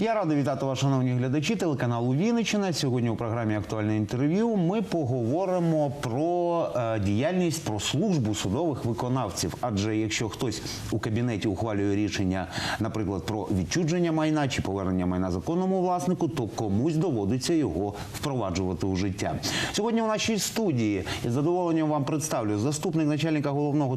Я радий вітати вас, шановні глядачі телеканалу Вінниччина. Сьогодні у програмі Актуальне інтерв'ю ми поговоримо про е, діяльність про службу судових виконавців. Адже якщо хтось у кабінеті ухвалює рішення, наприклад, про відчудження майна чи повернення майна законному власнику, то комусь доводиться його впроваджувати у життя. Сьогодні у нашій студії із задоволенням вам представлю заступник начальника головного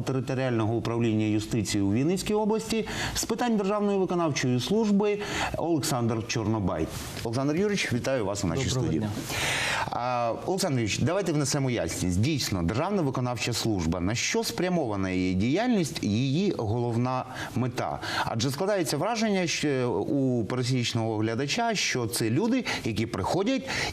територіального управління юстиції у Вінницькій області з питань державної виконавчої служби Олександр Чорнобай. Олександр Юрійович, вітаю вас у нашій Доброго студії. дня. Олександр Юрійович, давайте внесемо ясність. Дійсно, державна виконавча служба. На що спрямована її діяльність, її головна мета? Адже складається враження що у пересічного глядача, що це люди, які приходять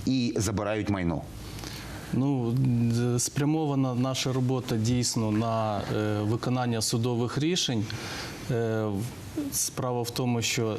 і забирають майно. Ну, спрямована наша робота дійсно на е, виконання судових рішень. Справа в тому, що е,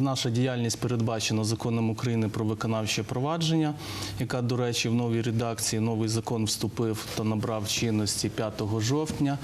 наша діяльність передбачена законом України про виконавче провадження, яка, до речі, в новій редакції новий закон вступив та набрав чинності 5 жовтня.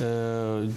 Е,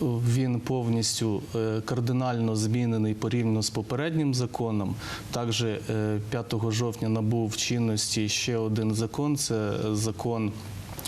Він повністю е, кардинально змінений порівняно з попереднім законом. Також е, 5 жовтня набув чинності ще один закон це закон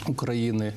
України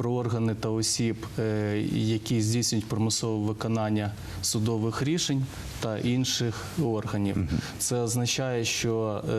про органи та осіб, е, які здійснюють примусове виконання судових рішень та інших органів. Це означає, що е,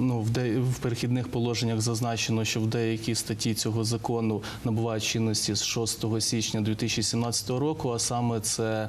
ну, в, де, в перехідних положеннях зазначено, що в деякі статті цього закону набувають чинності з 6 січня 2017 року, а саме це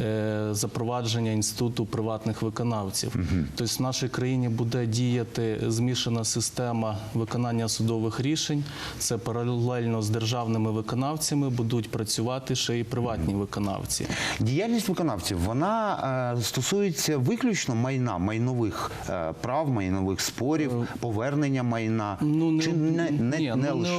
е, запровадження інституту приватних виконавців. Тобто в нашій країні буде діяти змішана система виконання судових рішень. Це паралельно з державними виконавцями будуть працювати ще й приватні виконавці. Діяльність виконавців вона е, стосується виключно майна, майнових е, прав, майнових спорів, повернення майна. Ну не, Чи не, не, ні, не ну, лише?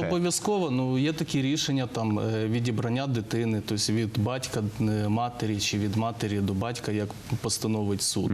не обов'язково. Ну є такі рішення там е, відібрання дитини, тобто від батька е, матері чи від матері до батька, як постановить суд.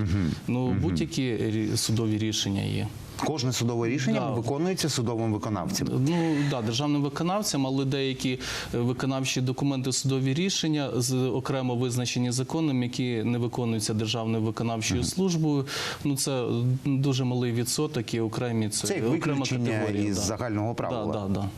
Ну будь-які судові рішення є. Кожне судове рішення Да. виконується судовим виконавцем. Ну да, державним виконавцям, але деякі е, виконавчі документи, судові рішення з окремо визначені законом, які не виконуються державною виконавчою службою. Ну це дуже малий відсоток і окремі це, Це як окрема категорія. із да. загального правила. Да, да, да.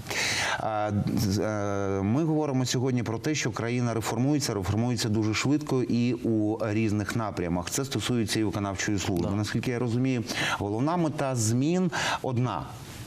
Е, Ми говоримо сьогодні про те, що країна реформується, реформується дуже швидко і у різних напрямах. Це стосується і виконавчої служби. Наскільки я розумію, головна мета змін одна.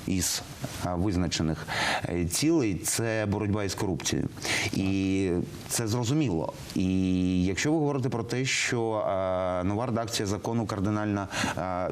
Із е, визначених е, цілей це боротьба із корупцією, і це зрозуміло. І якщо ви говорите про те, що е, нова редакція закону кардинально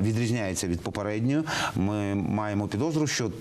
відрізняється від попередньої, ми маємо підозру, що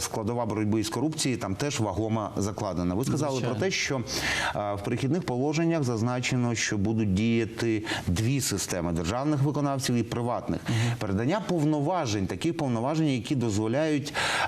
складова боротьби з корупцією там теж вагома закладена. Ви сказали Звичайно. про те, що в перехідних положеннях зазначено, що будуть діяти дві системи державних виконавців і приватних. Передання повноважень, таких повноважень, які дозволяють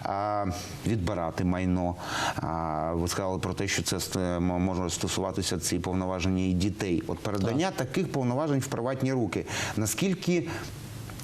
е, відбирати майно. А, Ви сказали про те, що це може стосуватися ці повноваження і дітей. От передання таких повноважень в приватні руки. Наскільки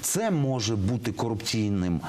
це може бути корупційним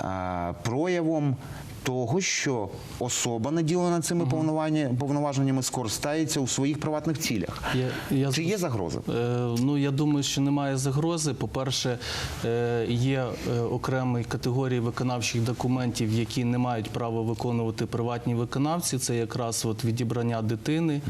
е, проявом того, що особа, наділена цими повноваження- повноваженнями, скористається у своїх приватних цілях. Я, я Чи є загроза? Е, Ну, я думаю, що немає загрози. По-перше, е, є е, окремі категорії виконавчих документів, які не мають права виконувати приватні виконавці. Це якраз от відібрання дитини,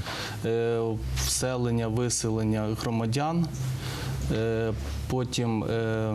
е, вселення, виселення громадян. Е, Потім е,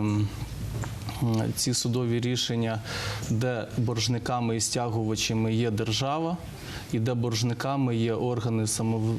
ці судові рішення, де боржниками і стягувачами є держава, і де боржниками є органи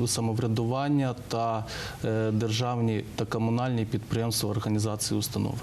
самоврядування та е, державні та комунальні підприємства, організації, установи.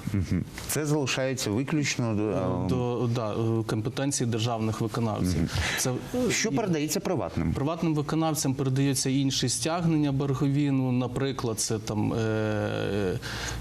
Це залишається виключно е, До да, е, компетенції державних виконавців. Це що передається приватним. Приватним виконавцям передаються інші стягнення боргові. Ну, наприклад, це там е,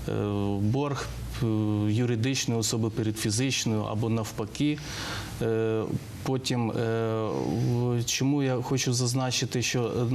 е, борг юридичної особи перед фізичною або навпаки. Е, потім, е, чому я хочу зазначити, що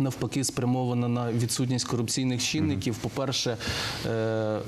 Навпаки, спрямована на відсутність корупційних чинників. По-перше, е, е,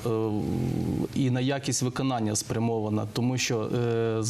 і на якість виконання спрямована, тому що е,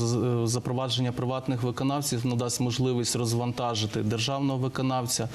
запровадження приватних виконавців надасть можливість розвантажити державного виконавця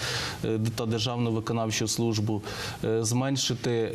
та державну виконавчу службу, зменшити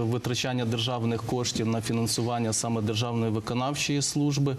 витрачання державних коштів на фінансування саме державної виконавчої служби.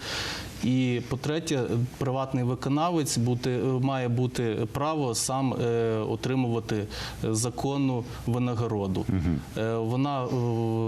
І по-третє, приватний виконавець бути, е, має бути право сам е, отримувати законну винагороду. Е, вона е,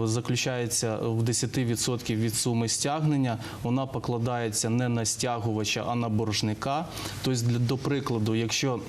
заключається в 10% від суми стягнення. Вона покладається не на стягувача, а на боржника. Тобто, до прикладу, якщо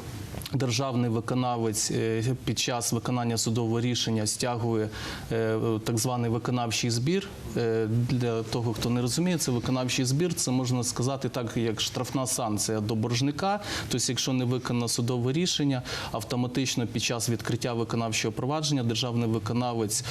Державний виконавець е, під час виконання судового рішення стягує е, так званий виконавчий збір. Е, Для того, хто не розуміє, це виконавчий збір. Це можна сказати так, як штрафна санкція до боржника. Тобто, якщо не виконано судове рішення, автоматично під час відкриття виконавчого провадження державний виконавець,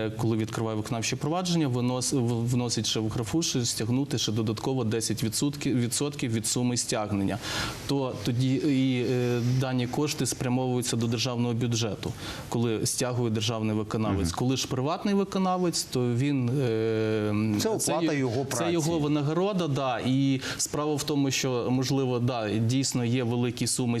коли відкриває виконавче провадження, вносить ще в графу, що стягнути ще додатково 10% від суми стягнення. То тоді і е, дані кошти спрямовуються до державного бюджету, коли стягує державний виконавець. Коли ж приватний виконавець, то він е, Це оплата його це його винагорода. Да, і справа в тому, що можливо, да, дійсно є великі суми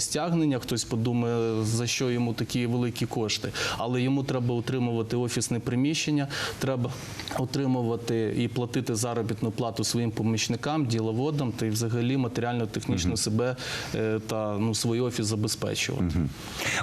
стягнення. Хтось подумає, за що йому такі великі кошти, але йому треба утримувати офісне приміщення, треба отримувати і платити заробітну плату своїм помічникам, діловодам та й взагалі матеріально-технічно себе е, та ну свій офіс забезпечувати.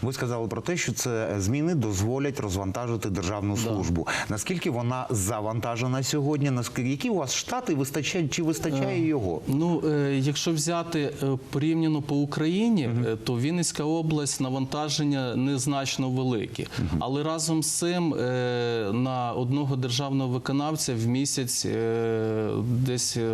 Ви сказали про те, що це зміни дозволять розвантажити державну службу. Наскільки вона завантажена сьогодні? Наскільки які у вас штати вистачає чи вистачає його? Ну, е, якщо взяти е, порівняно по Україні, е, то Вінницька область навантаження незначно великі. Але разом з цим е, на одного державного виконавця в місяць е, десь е,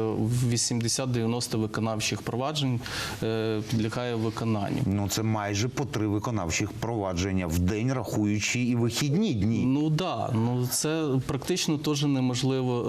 80-90 виконавчих проваджень е, підлягає виконанню. Ну це майже по три виконавчих провадження в день, рахуючи і вихідні дні. Ну да, ну це практично теж неможливо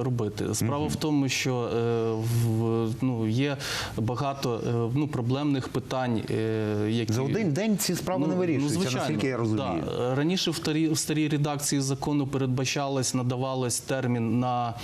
е, робити. Справа в тому, що е, в, ну, є багато е, ну, проблемних питань, е, які За один день ці справи не вирішуються, наскільки я розумію. Ну, Да. Раніше в старій, в старій редакції закону передбачалось, надавалось термін на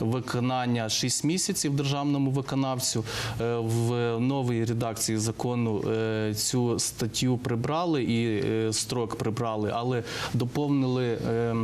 виконання 6 місяців державному виконавцю. Е, В новій редакції закону е, цю статтю прибрали і е, строк прибрали, але доповнили е,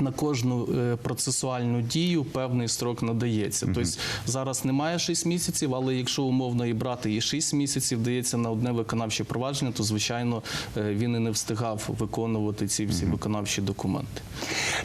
на кожну е, процесуальну дію певний строк надається. Тобто зараз немає 6 місяців, але якщо умовно і брати і 6 місяців дається на одне виконавче провадження, то звичайно е, він і не встигав виконувати ці всі виконавчі документи.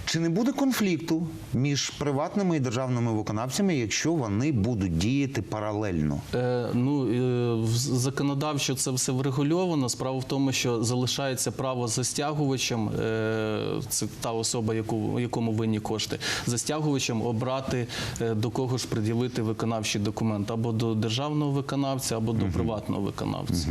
Чи не буде конфлікту між приватними і державними виконавцями, якщо вони будуть діяти паралельно? Е, ну законодавчо це все врегульовано. Справа в тому, що залишається право за стягувачем, е, це та особа, яку якому винні кошти, за стягувачем обрати е, до кого ж пред'явити виконавчий документ або до державного виконавця, або до приватного виконавця.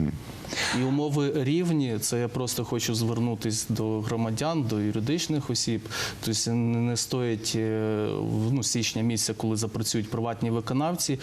І умови рівні. Це я просто хочу звернутися до громадян, до юридичних осіб. Тобто не стоїть е, ну, січня місяця, коли запрацюють приватні виконавці,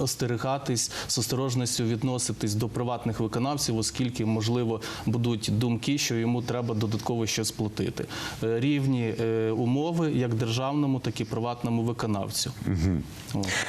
остерігатись з осторожністю відноситись до приватних виконавців, оскільки можливо будуть думки, що йому треба додатково щось платити. Е, Рівні е, умови як державному, так і приватному виконавцю.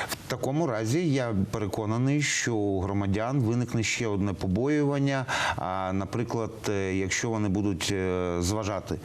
В такому разі я переконаний, що у громадян виникне ще одне побоювання. А, наприклад, е, якщо вони будуть зважати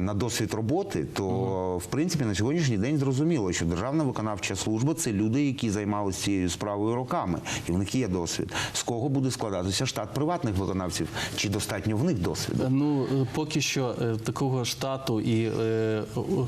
на досвід роботи, то в принципі на сьогоднішній день зрозуміло, що державна виконавча служба це люди, які займалися цією справою роками, і в них є досвід. З кого буде складатися штат приватних виконавців? Чи достатньо в них досвіду? Ну е, поки що е, такого штату і е,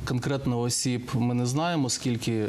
конкретно осіб ми не знаємо, скільки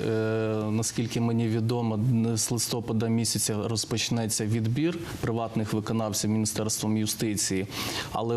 наскільки мені відомо, з листопада місяця розпочнеться відбір приватних виконавців Міністерством юстиції, але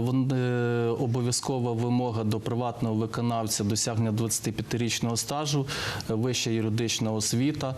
обов'язкова вимога до приватного виконавця досягнення 25-річного стажу, вища юридична освіта,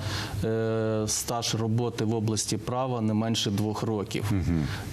стаж роботи в області права не менше двох років.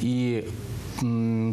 І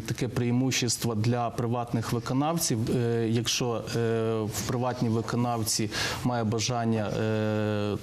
таке преимущество для приватних виконавців. Е, Якщо е, в приватній виконавці має бажання е,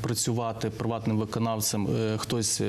працювати приватним виконавцем хтось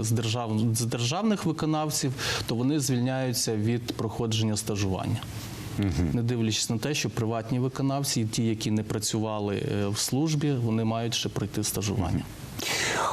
з, держав, з державних виконавців, то вони звільняються від проходження стажування. Не дивлячись на те, що приватні виконавці, і ті, які не працювали в службі, вони мають ще пройти стажування.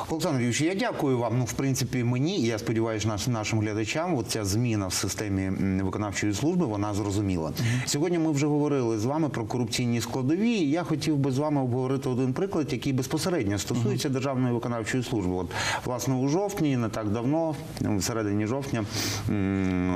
Олександр Юрійович, я дякую вам. Ну, в принципі, мені, і я сподіваюся, наш, нашим глядачам, от ця зміна в системі виконавчої служби, вона зрозуміла. Сьогодні ми вже говорили з вами про корупційні складові. і Я хотів би з вами обговорити один приклад, який безпосередньо стосується Державної виконавчої служби. От, власне, у жовтні, не так давно, ну, в середині жовтня,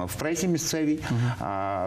в пресі місцевій,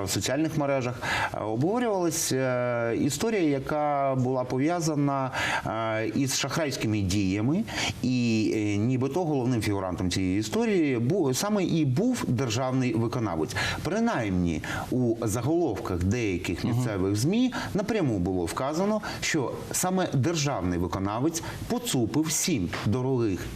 в соціальних мережах а, обговорювалася е, історія, яка була пов'язана е, із шахрайськими діями, і е, нібито головним фігурантом цієї історії був саме і був державний виконавець. Принаймні у заголовках деяких місцевих змі напряму було вказано, що саме державний виконавець поцупив сім дорогих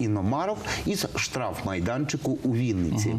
іномарок із штрафмайданчику у Вінниці.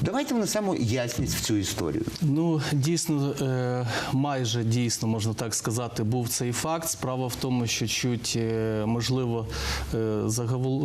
Давайте внесемо ясність в цю історію. Ну, дійсно, е, майже дійсно, можна так сказати, був цей факт. Справа в тому, що чуть, е, можливо,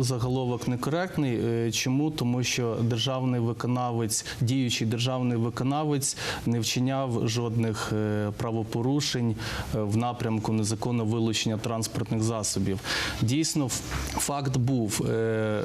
заголовок некоректний. Е, Чому? Тому що державний виконавець, діючий державний виконавець не вчиняв жодних е, правопорушень е, в напрямку незаконного вилучення транспортних засобів. Дійсно, факт був. Е, е,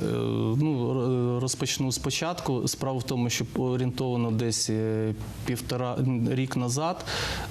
Ну, розпочну спочатку. Справа в тому, що орієнтовано десь е, півтора рік назад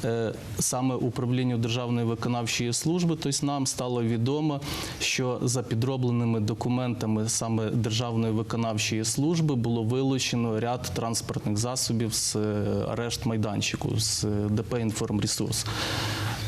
е, саме управлінню Державної виконавчої служби, тобто нам стало відомо, що за підробленими документами саме Державної виконавчої служби було вилучено ряд транспортних засобів з е, арешт майданчику з е, ДП «Інформресурс».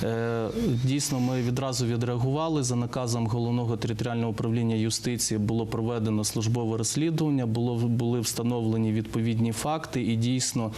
Е, Дійсно, ми відразу відреагували за наказом головного територіального управління юстиції. Було проведено службове розслідування, були встановлені відповідні факти, і дійсно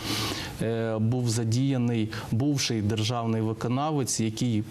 був задіяний бувший державний виконавець, який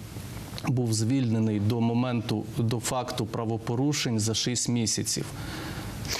був звільнений до моменту до факту правопорушень за 6 місяців.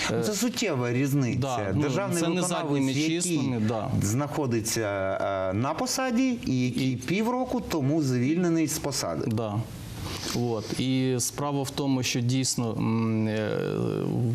Це суттєва різниця. Да, ну, Державний це виконавець, який числами, да. знаходиться е, на посаді, і який півроку тому звільнений з посади. Да. От. І справа в тому, що дійсно е,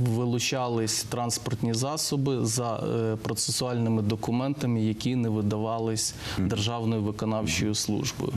вилучались транспортні засоби за е, процесуальними документами, які не видавались Державною виконавчою службою.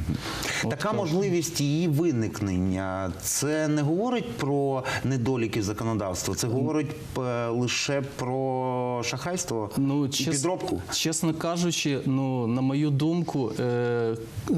От Така так. можливість її виникнення це не говорить про недоліки законодавства, це говорить е, лише про шахрайство Ну, і чес- підробку. Чесно кажучи, ну на мою думку,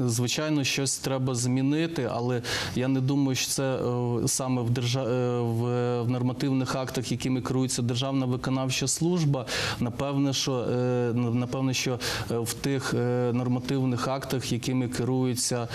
звичайно, щось треба змінити, але я не думаю, що це е, саме в, держа... е, в, нормативних актах, якими керується Державна виконавча служба. Напевне, що е, напевне, що в тих нормативних актах, якими керується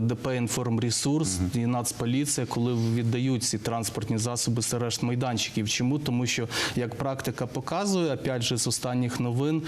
ДП «Інформресурс» і Нацполіція, коли віддають ці транспортні засоби з арешт майданчиків. Чому? Тому що як практика показує, опять же, з останніх новин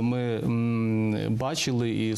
ми бачили і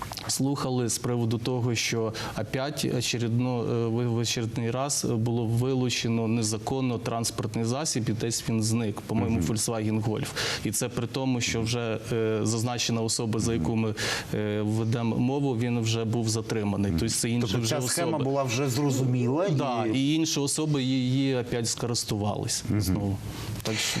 слухали з приводу того, що опять е, в в очередний раз було вилучено незаконно транспортний засіб, і десь він зник, по-моєму, Volkswagen Golf. І це при тому, що вже е, зазначена особа, за яку ми е, ведемо мову, він вже був затриманий. Тобто це інша Тобто вже ця особа. схема була вже зрозуміла. Да, і... і інші особи її опять скористувались знову. Так що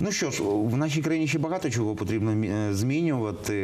Ну що ж, в нашій країні ще багато чого потрібно е, змінювати,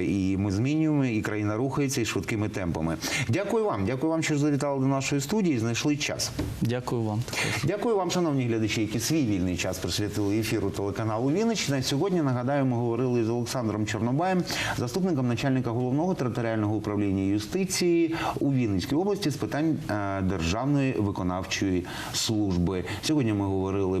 і ми змінюємо, і країна рухається і швидкими темпами. Дякую вам, дякую вам, що завітали до нашої студії, і знайшли час. дякую вам також. Дякую вам, шановні глядачі, які свій вільний час присвятили ефіру телеканалу Вінниччина. Сьогодні нагадаю, ми говорили з Олександром Чорнобаєм, заступником начальника головного територіального управління юстиції у Вінницькій області з питань е, державної виконавчої служби. Сьогодні ми говорили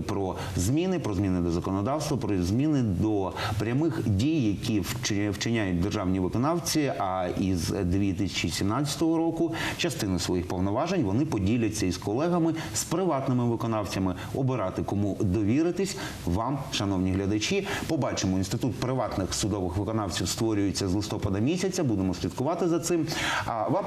про зміни, про зміни до законодавства, про зміни до прямих дій, які вчи- вчиняють державні виконавці. А із 2017 року частину своїх повноважень вони поділяться із колегами, з приватними виконавцями, обирати кому довіритись. Вам, шановні глядачі, побачимо. Інститут приватних судових виконавців створюється з листопада місяця. Будемо слідкувати за цим. А вам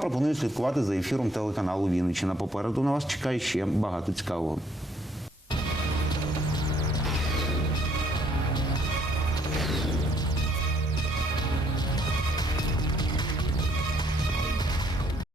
пропоную слідкувати за ефіром телеканалу Вінниччина. Попереду на вас чекає ще багато цікавого.